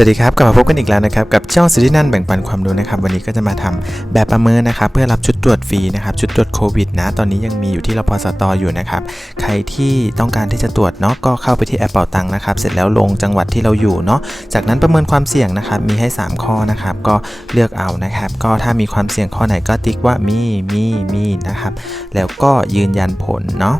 สวัสดีครับกลับมาพบกันอีกแล้วนะครับกับช่องสิรินันแบ่งปันความรู้นะครับวันนี้ก็จะมาทำแบบประเมินนะครับเพื่อรับชุดตรวจฟรีนะครับชุดตรวจโควิดนะตอนนี้ยังมีอยู่ที่รพสตอยู่นะครับใครที่ต้องการที่จะตรวจเนาะก็เข้าไปที่แอปเป่าตังค์นะครับเสร็จแล้วลงจังหวัดที่เราอยู่เนาะจากนั้นประเมินความเสี่ยงนะครับมีให้ 3 ข้อนะครับก็เลือกเอานะครับก็ถ้ามีความเสี่ยงข้อไหนก็ติ๊กว่ามีมีมีนะครับแล้วก็ยืนยันผลเนาะ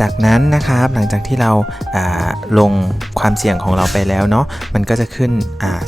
จากนั้นนะครับหลังจากที่เราาลงความเสี่ยงของเราไปแล้วเนาะมันก็จะขึ้น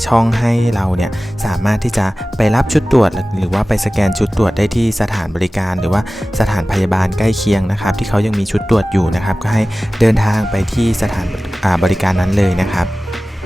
ช่องให้เราเนี่ยสามารถที่จะไปรับชุดตรวจ หรือว่าไปสแกนชุดตรวจได้ที่สถานบริการ หรือว่าสถานพยาบาลใกล้เคียงนะครับ ที่เขายังมีชุดตรวจอยู่นะครับ ก็ให้เดินทางไปที่สถานาบริการนั้นเลยนะครับ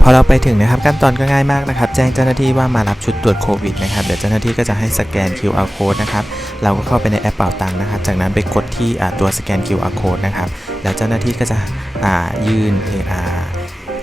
อเราไปถึงนะครับขั้นตอนก็ง่ายมากนะครับ แจ้งเจ้าหน้าที่ว่ามารับชุดตรวจโควิดนะครับเดี๋ยวเจ้าหน้าที่ก็จะให้สแกน QR code นะครับเราก็เข้าไปในแอปเป่าตังค์นะครับ จากนั้นไปกดที่ตัวสแกน QR code นะครับแล้วเจ้าหน้าที่ก็จะยื่นอ่า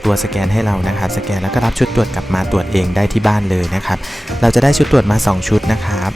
ตัวสแกนให้เรานะครับ สแกนแล้วก็รับชุดตรวจกลับมาตรวจเองได้ที่บ้านเลยนะครับ เราจะได้ชุดตรวจมา 2 ชุดนะครับ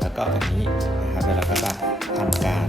แล้วก็อันนี้นะครับแล้วเราก็จะทำการ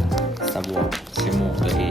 สวอปจมูกตัวเอง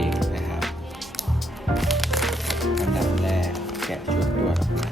ดตรวจออกมา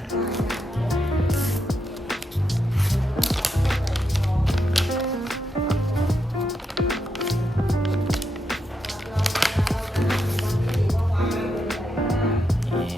นี่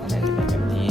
อันนี้จะเป็นแบบนี้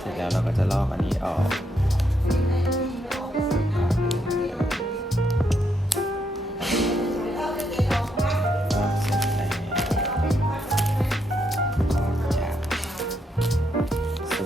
เสร็จแล้วเราก็จะลอกอันนี้ออก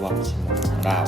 วอปชิมของเรา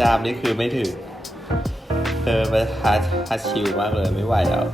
จามนี่คือไม่ถึง เธอไปฮาฮาชิลมากเลยไม่ไหวแล้ว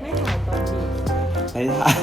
ไม่ถ่ายตอนบีบไม่ถ่าย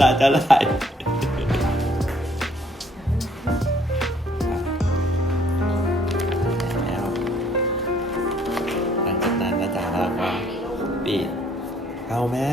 น่าจะถ่ายแล้วหลังจากนั้นนะจ๊ะเราก็ปิดเอาแม่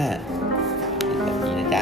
ปิดแบบนี้นะจ๊ะ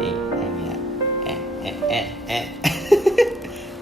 นี่อย่างเงี้ยแอะแอะแอะแอะ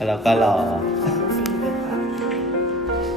แล้วก็รอ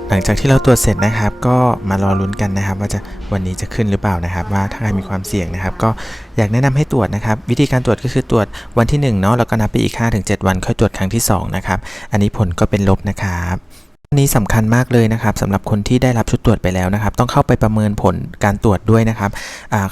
หลังจากที่เราตรวจเสร็จนะครับ ก็มารอลุ้นกันนะครับ ว่าจะวันนี้จะขึ้นหรือเปล่านะครับ ว่าถ้าใครมีความเสี่ยงนะครับ ก็อยากแนะนำให้ตรวจนะครับ วิธีการตรวจก็คือตรวจวันที่1เนาะแล้วก็นับไปอีก5-7วันค่อยตรวจครั้งที่2นะครับอันนี้ผลก็เป็นลบนะครับ นี้สำคัญมากเลยนะครับสำหรับคนที่ได้รับชุดตรวจไปแล้วนะครับ ต้องเข้าไปประเมินผลการตรวจด้วยนะครับ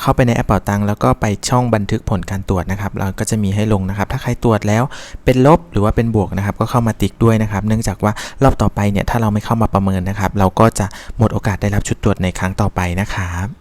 เข้าไปในแอปเป่าตังค์แล้วก็ไปช่องบันทึกผลการตรวจนะครับเราก็จะมีให้ลงนะครับ ถ้าใครตรวจแล้วเป็นลบหรือว่าเป็นบวกนะครับ ก็เข้ามาติ๊กด้วยนะครับ เนื่องจากว่ารอบต่อไปเนี่ยถ้าเราไม่เข้ามาประเมินนะครับ เราก็จะหมดโอกาสได้รับชุดตรวจในครั้งต่อไปนะครับ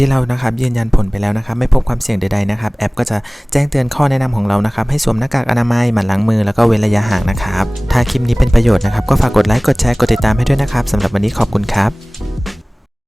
ที่เรานะครับยืนยันผลไปแล้วนะครับไม่พบความเสี่ยงใดๆนะครับแอปก็จะแจ้งเตือนข้อแนะนำของเรานะครับให้สวมหน้ากากอนามัยหมั่นล้างมือแล้วก็เว้นระยะห่างนะครับถ้าคลิปนี้เป็นประโยชน์นะครับก็ฝากกดไลค์กดแชร์กดติดตามให้ด้วยนะครับสำหรับวันนี้ขอบคุณครับ